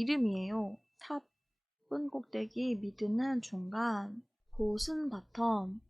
이름이에요. 탑은 꼭대기, 미드는 중간, 보스는 바텀.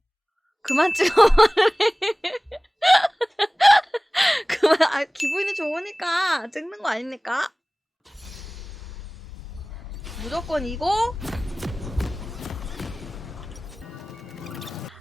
그만 찍어. 그만, 아, 기분이 좋으니까 찍는 거 아닙니까? 무조건 이거?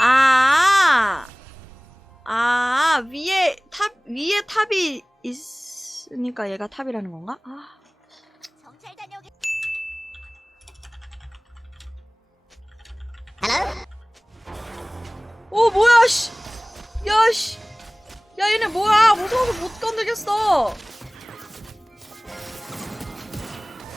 아, 아, 위에 탑, 위에 탑이 있으니까 얘가 탑이라는 건가? 아. 오 뭐야 씨. 야 씨. 야 얘네 뭐야 무서워서 못 건들겠어.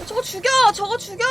야, 저거 죽여 저거 죽여.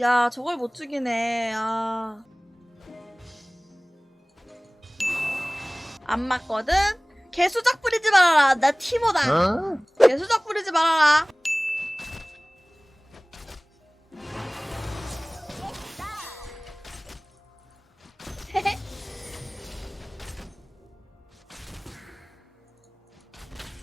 야 저걸 못 죽이네. 아. 안 맞거든. 개수작 부리지 말아라. 나 티모다. 개수작 부리지 말아라.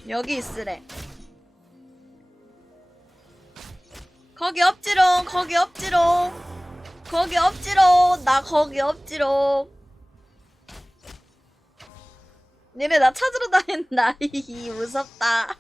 여기 있으래. 거기 없지롱, 거기 없지롱. 거기 없지롱, 나 거기 없지롱. 얘네 나 찾으러 다닌다. 무섭다. 아,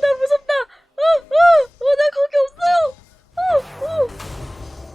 나 무섭다. 어, 어, 어, 나 거기 없어요. 어, 어,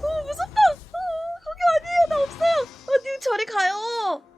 어, 무섭다. 어, 거기 아니에요. 나 없어요. 어, 님 저리 가요.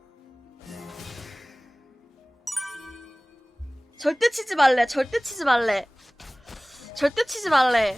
절대 치지 말래. 절대 치지 말래. 절대 치지 말래.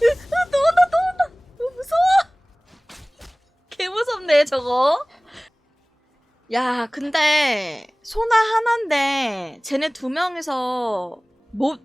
또 온다, 또 온다. 어, 무서워. 개 무섭네, 저거. 야, 근데 소나 하나인데 쟤네 두 명이서 못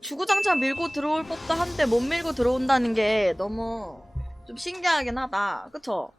주구장창 밀고 들어올 법도 한데 못 밀고 들어온다는 게 너무 좀 신기하긴 하다. 그쵸?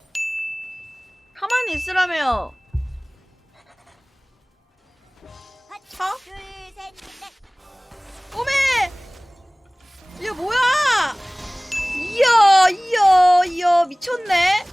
가만히 있으라며. 넷. 오메! 얘 뭐야? 이야, 이야, 이야, 미쳤네?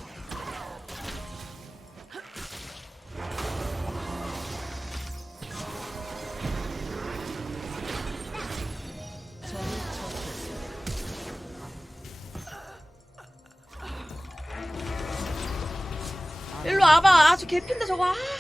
일로 와봐. 아주 개핀데 저거. 아.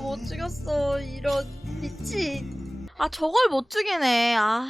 못 죽였어. 이런 미친. 아 저걸 못 죽이네. 아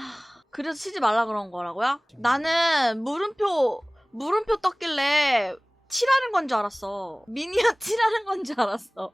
그래서 치지 말라 그런 거라고요? 나는 물음표 물음표 떴길래 치라는 건 줄 알았어. 미니언 치라는 건 줄 알았어.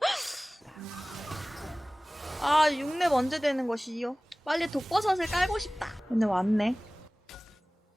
아 6렙 언제 되는 것이요? 빨리 독버섯을 깔고 싶다. 근데 왔네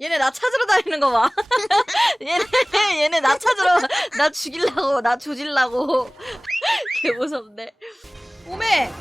얘네 나 찾으러 다니는 거 봐. 얘네 얘네 나 찾으러 나 죽이려고 나 조질라고. 개 무섭네. 오메.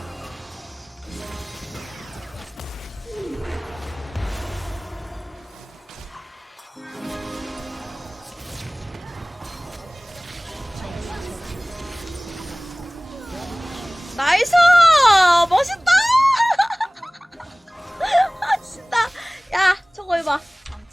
나이스! 멋있다! 멋있다! 야, 저거 해봐.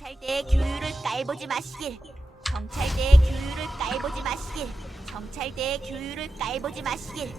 정찰대의 규율을 깔보지 마시길. 정찰대의 규율을 깔보지 마시길. 정찰대의 규율을 깔보지 마시길.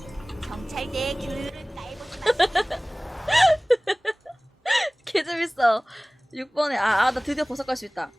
정찰대의 규율을 깔보지 마시길. 개 재밌어. 6번에 아, 아, 나 드디어 버섯 깔 수 있다.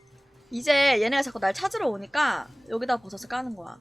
이제 얘네가 자꾸 날 찾으러 오니까 여기다 버섯을 까는 거야.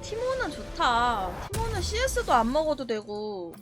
티모는 좋다. 티모는 CS도 안 먹어도 되고.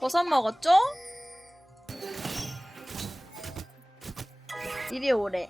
버섯 먹었죠? 이리 오래.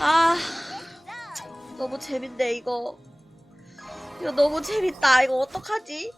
아, 너무 재밌네 이거. 이거 너무 재밌다. 이거 어떡하지?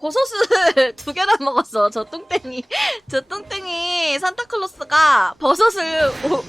버섯을 두 개나 먹었어. 저 뚱땡이. 저 뚱땡이 산타클로스가 버섯을 오-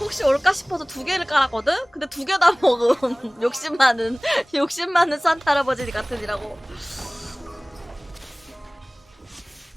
혹시 올까 싶어서 두 개를 깔았거든? 근데 두 개 다 먹은 욕심 많은 욕심 많은 산타 할아버지 같으니라고.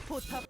포탑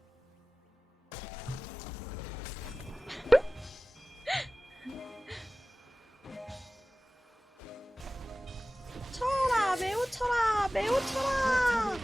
매우 쳐라.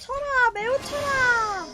쳐라 매우 쳐라.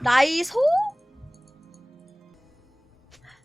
나이소?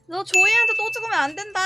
너 조이한테 또 죽으면 안 된다.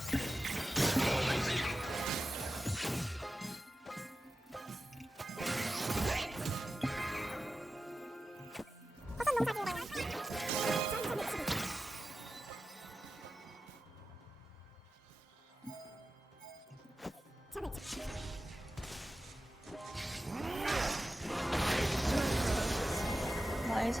나이스.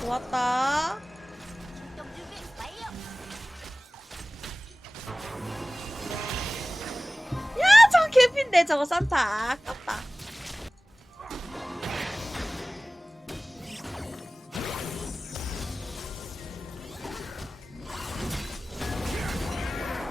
좋았다. 출동 준비 완료. 야, 저거 개핀데, 저거 산타. 아깝다.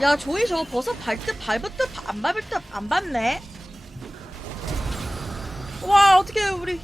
야, 조이 저거 버섯 밟듯 밟을 듯안 밟을 듯안 밟네. 와, 어떻게 우리.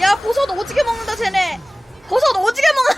야, 버섯 오지게 먹는다, 쟤네. 버섯 오지게 먹는.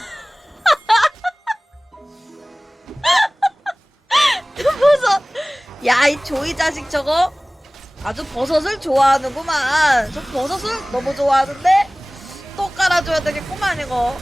버섯. 야, 이 조이 자식 저거 아주 버섯을 좋아하는구만. 저 버섯을 너무 좋아하는데 또 깔아줘야 되겠구만 이거.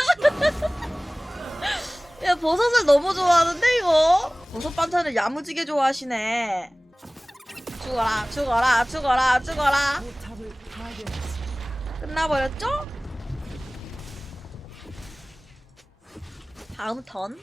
야, 버섯을 너무 좋아하는데 이거. 버섯 반찬을 야무지게 좋아하시네. 죽어라, 죽어라, 죽어라, 죽어라. 끝나버렸죠? 다음 턴.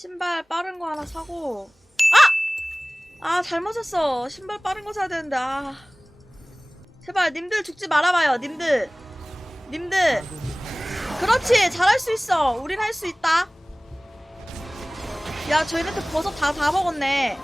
신발 빠른 거 하나 사고. 아! 아 잘못했어. 신발 빠른 거 사야 되는데. 아. 제발 님들 죽지 말아봐요. 님들. 님들. 그렇지. 잘할 수 있어. 우린 할 수 있다. 야 저희한테 버섯 다 다 먹었네.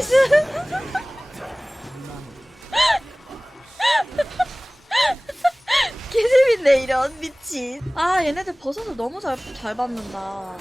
나이스. 개재밌네 이런 미친. 아 얘네들 버섯을 너무 잘잘 밟는다. 아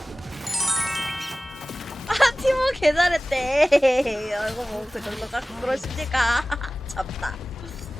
팀원 개 잘했대. 아이고 뭐 그런가 그러십니까? 잡다.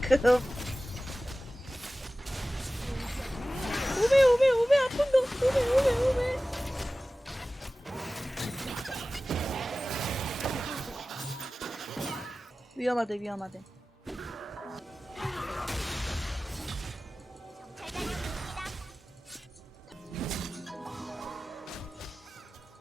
급. 위험하대 위험하대.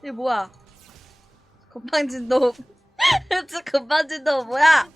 이게 뭐야? 건방진 놈. 저 건방진 놈 뭐야?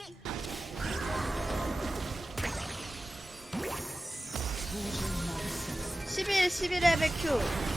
준비 11, 11레벨 큐.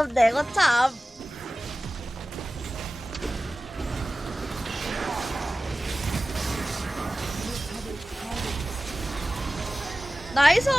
무섭네, 이거 참. 나이스!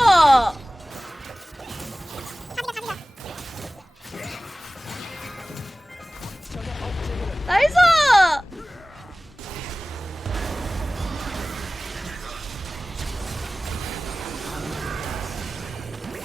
나이스!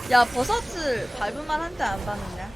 야 버섯을 밟을만 한데 안 밟느냐?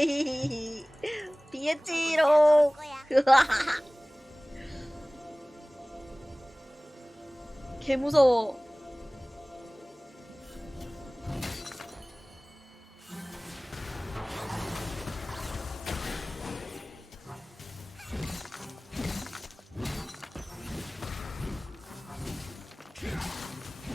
피했지롱. 피했지롱. 개 무서워.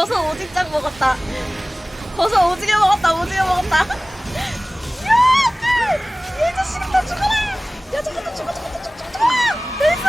버섯 오직장 먹었다. 버섯 오지게 먹었다. 오지게 먹었다. 야, 얘 자식아 나 죽어라. 야 잠깐 나 죽어 죽어 죽어 죽어 죽어. 나이스.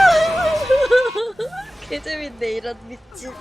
개재밌네 이런 미친.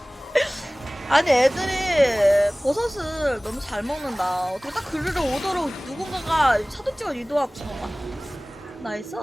아니 애들이 버섯을 너무 잘 먹는다. 어떻게 딱 그르르 오도록 누군가가 사도찍어 유도하고 저거. 나이스.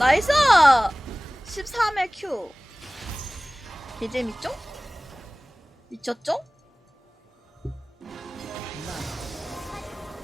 나이스! 13의 Q. 개재밌죠? 미쳤죠?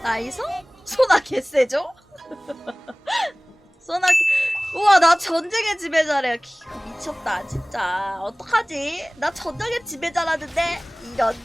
나이스? 소나 개쎄죠? 소나 개... 우와 나 전쟁의 지배자래 키, 미쳤다 진짜 어떡하지? 나 전쟁의 지배자라는데 이런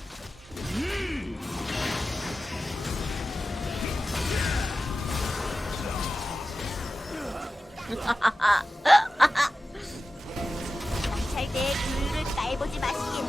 정찰대의 규율을 깔보지 마시긴.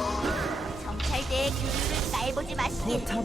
정찰대의 규율을 깔보지 마시긴.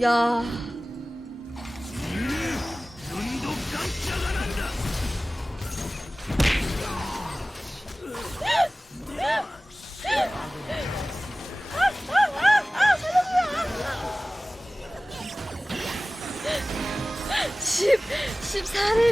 야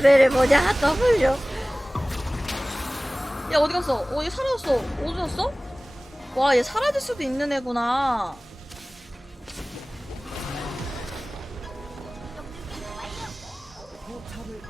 레벨이 뭐냐 W 야 어디 갔어? 어 얘 사라졌어 어디 갔어? 와 얘 사라질 수도 있는 애구나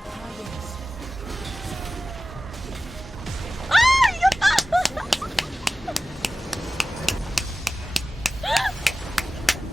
파괴했습니다.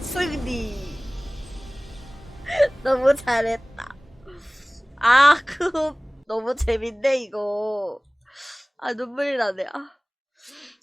솔비 너무 잘했다 아 그 너무 재밌네 이거. 아 눈물이 나네. 아,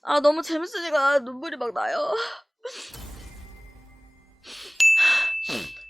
아 너무 재밌으니까 눈물이 막 나요.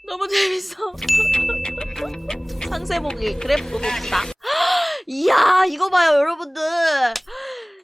너무 재밌어. 상세 보기 그래프 높다. 이야 이거 봐요 여러분들.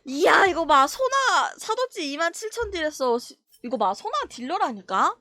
이야 이거 봐. 소나 사도치 27,000딜 했어. 시- 이거 봐 소나 딜러라니까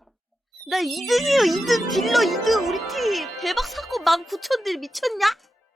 나 2등이에요 2등. 딜러 2등 우리 팀. 대박 사건 19,000딜 미쳤냐?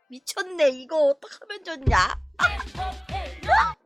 미쳤네 이거 어떡하면 좋냐?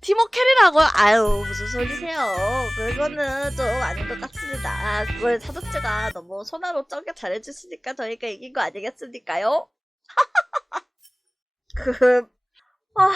팀워 캐리라고? 아유 무슨 소리세요. 그거는 좀 아닌 것 같습니다. 그걸 사도치가 너무 소나로 쩌게 잘해줬으니까 저희가 이긴 거 아니겠습니까요? 그... 아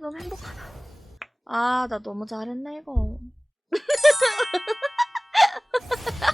너무 행복하다 아 나 너무 잘했네 이거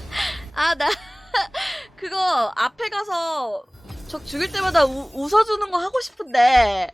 아, 나, 그거, 앞에 가서, 적 죽일 때마다 우, 웃어주는 거 하고 싶은데.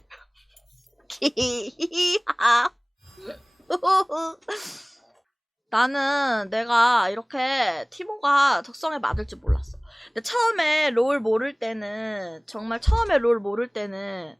나는 내가 이렇게 티모가 적성에 맞을 줄 몰랐어. 근데 처음에 롤 모를 때는, 정말 처음에 롤 모를 때는,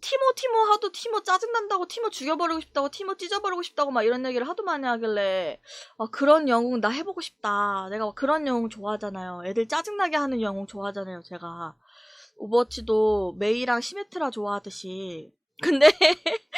티모 티모 하도 티모 짜증난다고 티모 죽여버리고 싶다고 티모 찢어버리고 싶다고 막 이런 얘기를 하도 많이 하길래 아, 그런 영웅 나 해보고 싶다. 내가 그런 영웅 좋아하잖아요. 애들 짜증나게 하는 영웅 좋아하잖아요, 제가. 오버워치도 메이랑 시메트라 좋아하듯이. 근데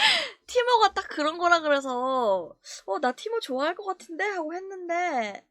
티모가 딱 그런 거라 그래서 어 나 티모 좋아할 것 같은데 하고 했는데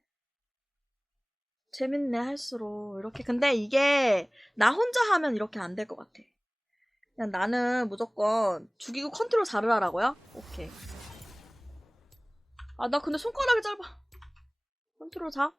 재밌네 할수록 이렇게 근데 이게 나 혼자 하면 이렇게 안 될 것 같아. 그냥 나는 무조건 죽이고 컨트롤 잘을 하라고요? 오케이. 아 나 근데 손가락이 짧아. 컨트롤 4?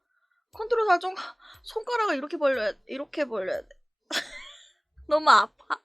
컨트롤 4 좀 손가락을 이렇게 벌려야 돼. 이렇게 벌려야 돼. 너무 아파.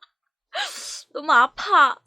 너무 아파.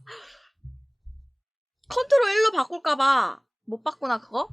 컨트롤 1로 바꿀까봐. 못 바꾸나, 그거?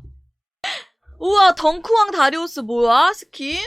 우와, 덩크왕 다리우스 뭐야, 스킨?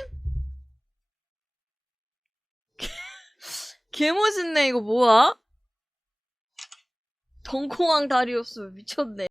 개멋있네, 이거 뭐야? 덩크왕 다리우스 미쳤네.